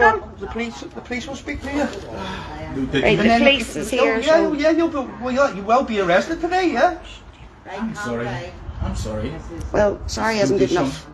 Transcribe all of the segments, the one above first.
Um, the police, the police will speak to you. Right, the police is here. Yeah, so- yeah, you'll be, well, you'll, you will be arrested today, yeah? I'm sorry. I'm sorry. Well, sorry isn't good enough.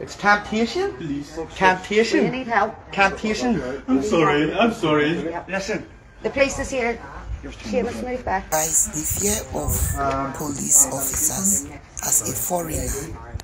It's temptation. Please. Do you Temptation. need help? Temptation. I'm sorry. I'm sorry. Listen, The police is here. Seamus, move back. Guys, the fear of um, police officers as a foreigner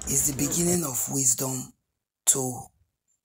is the beginning of wisdom to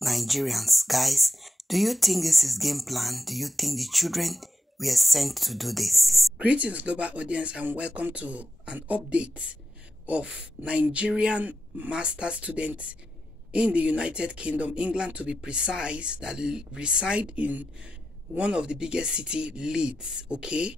Nigerians. Guys, do you think this is game plan? Do you think the children were sent to do this? Greetings, global audience, and welcome to an update of Nigerian master students in the United Kingdom, England to be precise, that reside in one of the biggest city, Leeds. Okay,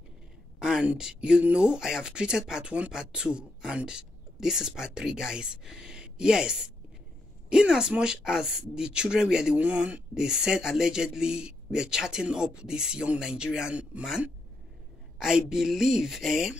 and you know I have treated part one, part two, and this is part three, guys. Yes, in as much as the children were the one they said allegedly were chatting up this young Nigerian man, I believe, eh,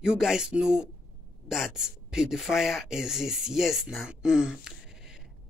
you guys know that pedophile exists. Yes, now. Mm.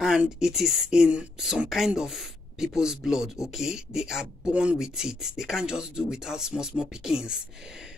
And it is in some kind of people's blood, okay? They are born with it. They can't just do without small, small pickings.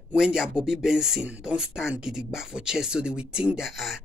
When they are Bobby Benson, don't stand gidigba for chest, so they will think they are ah,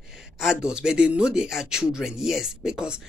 adults, but they know they are children, yes, because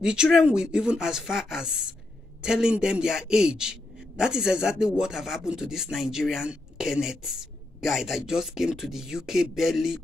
the children will even as far as telling them their age. That is exactly what have happened to this Nigerian Kenneth guy that just came to the UK barely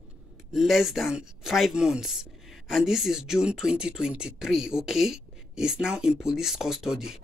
less than five months. And this is June 2023, okay? He's now in police custody,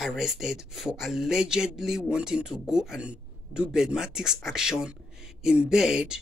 arrested for allegedly wanting to go and do bedmatics action in bed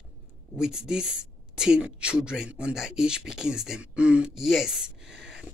with these teen children underage pikins them. Mm, yes.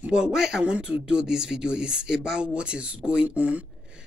But why I want to do this video is about what is going on.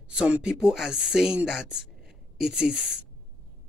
Some people are saying that it is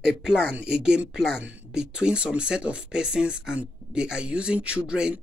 a plan, a game plan between some set of persons and they are using children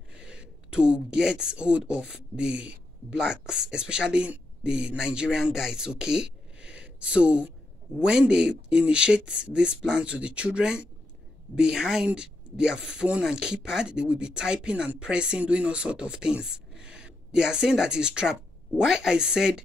to get hold of the blacks, especially the Nigerian guys, okay? So when they initiate this plan to the children, behind their phone and keypad, they will be typing and pressing, doing all sort of things. They are saying that it's trap. Why I said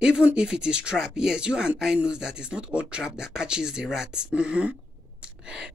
even if it is trap, yes, you and I knows that it's not all trap that catches the rats. Mhm.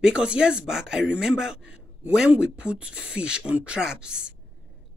Because years back, I remember when we put fish on traps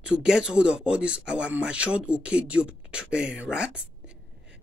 to get hold of all these our matured okay uh, rats,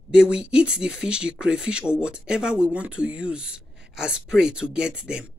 they will eat the fish, the crayfish, or whatever we want to use as prey to get them.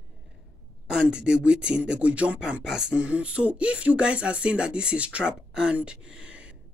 And they waiting, they go jump and pass. Mhm. So if you guys are saying that this is trap and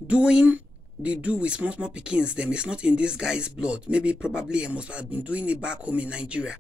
doing the do with small small pickings them it's not in this guy's blood maybe probably he must have been doing it back home in nigeria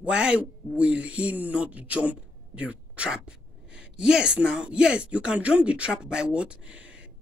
why will he not jump the trap yes now yes you can jump the trap by what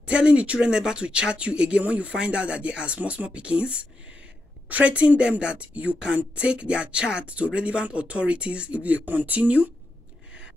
telling the children never to chat you again when you find out that they are small small pickings threatening them that you can take their chat to relevant authorities if they continue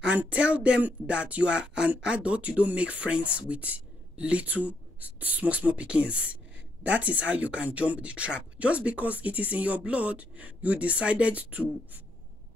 and tell them that you are an adult you don't make friends with little small small pickings. That is how you can jump the trap. Just because it is in your blood you decided to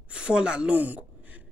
fall along.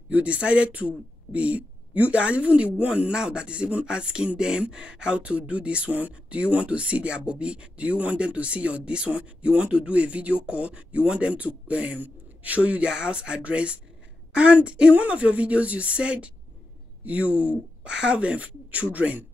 You decided to be you are even the one now that is even asking them how to do this one do you want to see their bobby do you want them to see your this one you want to do a video call you want them to um, show you their house address and in one of your videos you said you have um, children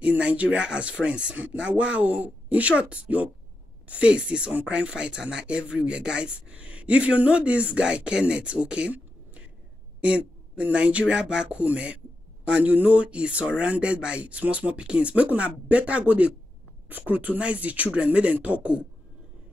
in Nigeria as friends. Now, wow. In short, your face is on crime fighter now everywhere, guys. If you know this guy, Kenneth, okay, in, Nigeria back home, eh, and you know he's surrounded by small, small pickings, make una better go they scrutinize the children, make them talk. Oh,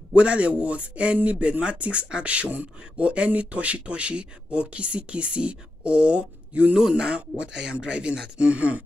whether there was any bedmatics action or any toshy toshy or kissy kissy or you know now what I am driving at. Mm-hmm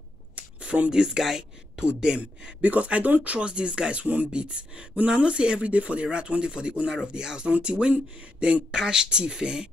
from this guy to them because I don't trust these guys one bit. I not say every day for the rat, one day for the owner of the house. Until when then cash thief, eh,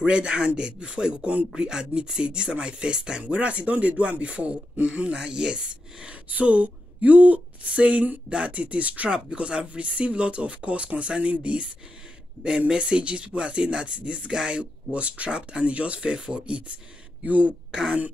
red-handed before you come agree admit say this is my first time. Whereas he don't they do before. Mm-hmm, nah, yes. So you saying that it is trap because I've received lots of calls concerning this. Uh, messages people are saying that this guy was trapped and he just fell for it. You can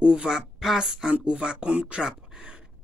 overpass and overcome trap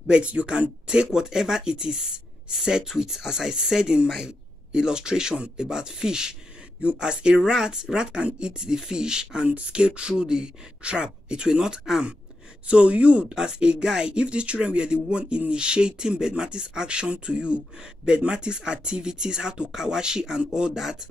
but you can take whatever it is set with, as I said in my illustration about fish, you as a rat, rat can eat the fish and scale through the trap. It will not harm. So you, as a guy, if these children were the one initiating Bedmatics action to you, Bedmatics activities, how to kawashi and all that,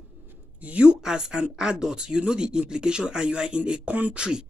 you as an adult, you know the implication and you are in a country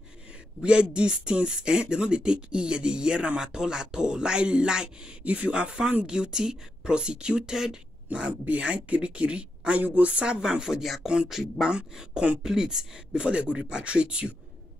where these things, eh, they know they take ear, they hear at all, at all. Lie, lie. If you are found guilty, prosecuted, now behind kiri kiri, and you go serve them for their country, bam, complete, before they go repatriate you.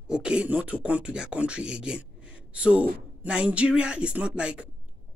Okay, not to come to their country again. So Nigeria is not like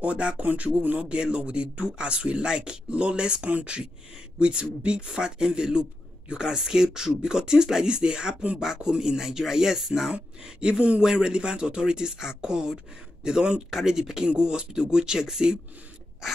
other country we will not get law. They do as we like. Lawless country with big fat envelope you can scale through because things like this they happen back home in Nigeria. Yes, now even when relevant authorities are called, they don't carry the picking go hospital go check say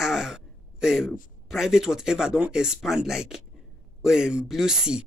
uh, uh, private whatever don't expand like um, blue sea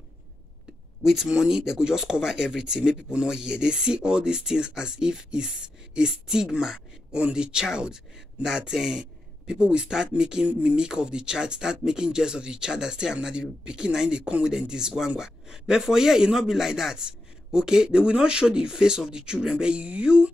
with money they could just cover everything make people not hear they see all these things as if it's a stigma on the child that uh, people will start making mimic of the child, start making jest of the child that say I'm not the picking and they come with this guangua. But for here, it not be like that. Okay, they will not show the face of the children, but you,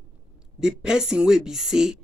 the person will be say,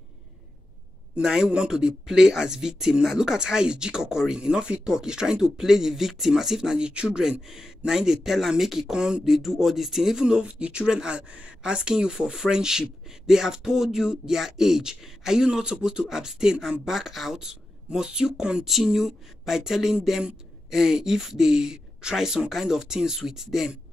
now I want to they play as victim. Now look at how he's G occurring. Enough he talk. He's trying to play the victim as if now the children now they tell and make it come, they do all these things. Even though the children are asking you for friendship, they have told you their age. Are you not supposed to abstain and back out? Must you continue by telling them uh, if they try some kind of things with them,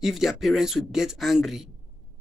if their parents would get angry?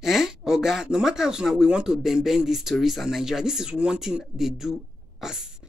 Eh? Oga, no matter how now we want to bend bend these stories and Nigeria, this is one thing they do as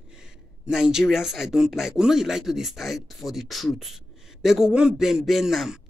Nigerians I don't like. We know they like to decide for the truth. They go one bend bend them.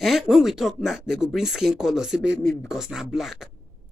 Eh? When we talk now, they go bring skin color, say maybe because now black.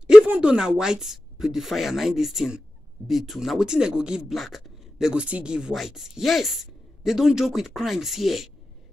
Even though now white purifier now this thing be too. Now we think they go give black, they go still give white. Yes, they don't joke with crimes here.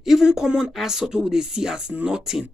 Even common assault what they see as nothing.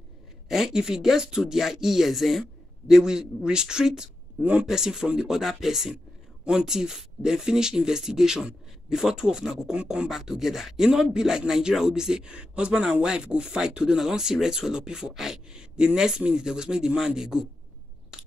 Eh? If it gets to their ears, eh, they will restrict one person from the other person until they finish investigation before two of them go come back together. It not be like Nigeria will be say husband and wife go fight today. I don't see red swell up for eye. The next minute they go make the man they go,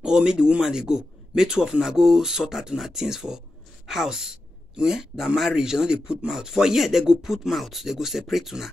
or make the woman they go. Make two of them go sort out na things for house. Yeah, the marriage, you know, they put mouth. For yeah, they go put mouth. They go separate to now.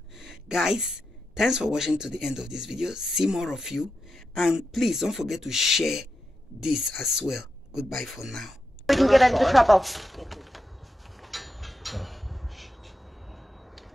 Guys, Thanks for watching to the end of this video. See more of you. And please don't forget to share this as well. Goodbye for now. We can get out of the trouble.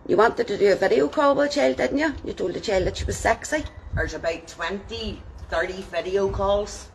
You wanted to do a video call with a child, didn't you? You told the child that she was sexy. There's about 20, 30 video calls.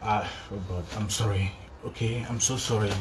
Uh, oh God, I'm sorry. Okay, I'm so sorry.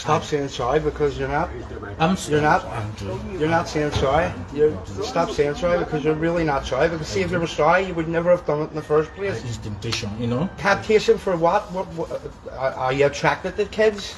Stop saying sorry because you're not. I'm. You're not. Andrew. You're not saying sorry. You stop saying sorry because you're really not sorry. Because see, if you were sorry, you would never have done it in the first place. It's temptation, you know? Temptation for what? what, what are, are you attracted to kids?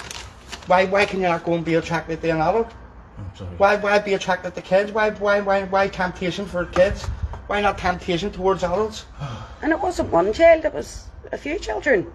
Why? Why can you not go and be attracted to an adult? I'm sorry. Why? Why be attracted to kids? Why? Why? Why? Why temptation for kids? Why not temptation towards adults? And it wasn't one child, it was a few children.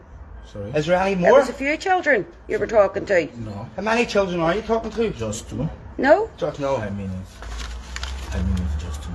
Sorry. Is there any It more? was a few children you were talking to. No, How many children are you talking to? just two. No? Just no. I mean it. I mean it, just two.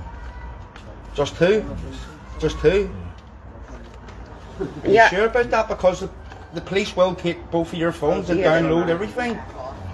Just two. Just two. Are you Yeah. sure about that? Because the, the police will take both of your phones and oh, download everything.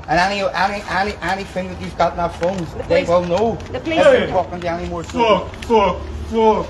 And any, any, any, anything that you've got in that phone, they police- will know. the police- If you're talking to any more children. Fuck, fuck, fuck.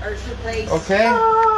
There's the police. Okay? Ah.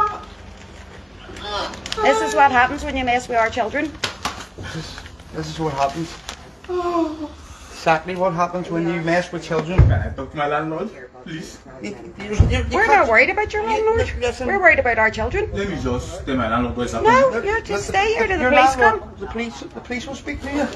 This is what happens when you mess with our children. This is, this is what happens. Exactly what happens when you mess with children. Can I talk to my landlord, please? You- you're- you're- We're can't- worried about your landlord. listen. We're worried about our children. Let me just tell my landlord what's happening. No, you just stay here till the police come. The police, the police will speak to you.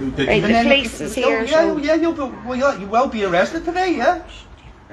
You Right, the police is here, Oh, yeah, so- yeah, you'll be, well, you'll, you will be arrested today, yeah?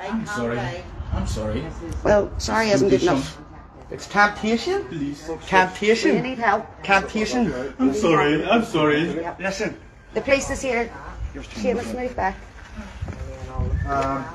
I'm sorry. I'm sorry. Well, sorry isn't good Temptation. enough. It's temptation. Please. Do you need help? Temptation. I'm sorry. I'm sorry. Listen. The police is here. Seamus, move back. Um,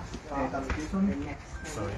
Sorry.